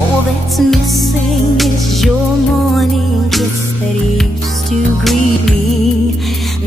All that's missing is your morning kiss that used to greet me.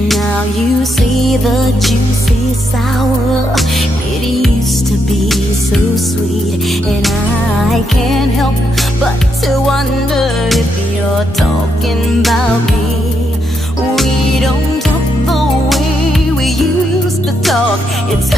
Now you see the juicy sour. It used to be so sweet, and I can't help but to wonder if you're talking about me. We don't talk the way we used to talk. It's